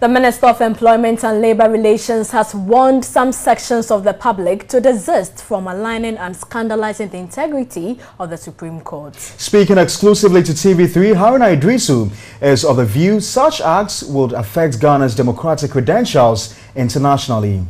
The Minister of Employment and Labour Relations has warned some sections of the public to desist from aligning and scandalizing the integrity of the Supreme Court. Speaking exclusively to TV3, Haruna Iddrisu is of the view such acts would affect Ghana's democratic credentials internationally.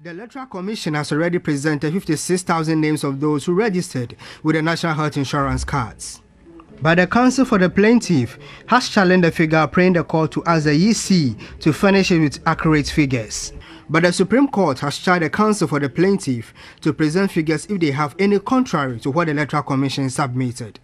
The Electoral Commission has already presented 56,000 names of those who registered with the National Health Insurance cards. But the counsel for the plaintiff has challenged the figure praying the court to ask the EC to furnish it with accurate figures. But the Supreme Court has charged the counsel for the plaintiff to present figures if they have any contrary to what the Electoral Commission submitted.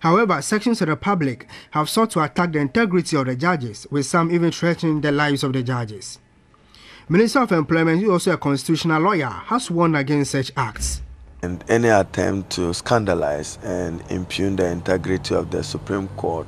However, sections of the public have sought to attack the integrity of the judges, with some even threatening the lives of the judges. Minister of Employment, who is also a constitutional lawyer, has warned against such acts. And any attempt to scandalize and impugn the integrity of the Supreme Court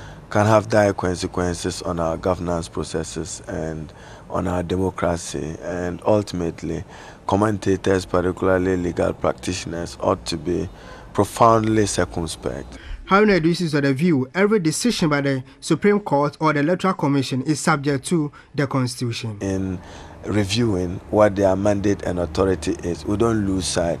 can have dire consequences on our governance processes and on our democracy. And ultimately, commentators, particularly legal practitioners, ought to be profoundly circumspect. Haruna reduces the view every decision by the Supreme Court or the Electoral Commission is subject to the Constitution. In reviewing what their mandate and authority is. We don't lose sight.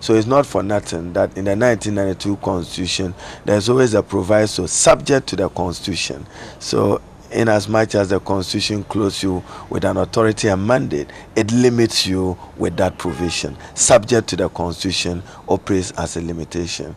So it's not for nothing that in the 1992 Constitution, there's always a proviso subject to the Constitution. So in as much as the Constitution clothes you with an authority and mandate, it limits you with that provision. Subject to the Constitution operates as a limitation.